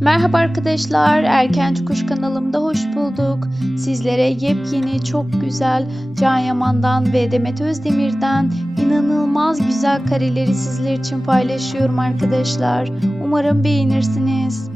Merhaba arkadaşlar, Erken Çıkış kanalımda hoş bulduk. Sizlere yepyeni, çok güzel Can Yaman'dan ve Demet Özdemir'den inanılmaz güzel kareleri sizler için paylaşıyorum arkadaşlar. Umarım beğenirsiniz.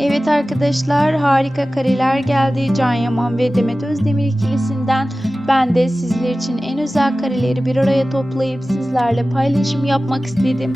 Evet arkadaşlar harika kareler geldi Can Yaman ve Demet Özdemir ikilisinden. Ben de sizler için en özel kareleri bir araya toplayıp sizlerle paylaşım yapmak istedim.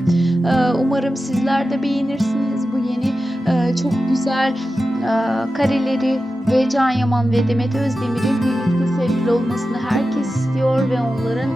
Ee, Umarım sizler de beğenirsiniz bu yeni e, çok güzel e, kareleri ve Can Yaman ve Demet Özdemir'in birlikte sevgili olmasını herkes istiyor ve onların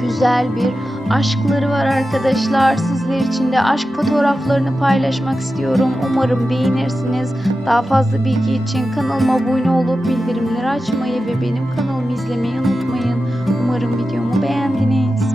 güzel bir aşkları var arkadaşlar. Sizler için de aşk fotoğraflarını paylaşmak istiyorum. Umarım beğenirsiniz. Daha fazla bilgi için kanalıma abone olup bildirimleri açmayı ve benim kanalımı izlemeyi unutmayın. Umarım videomu beğendiniz.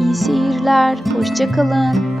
İyi seyirler. Hoşçakalın.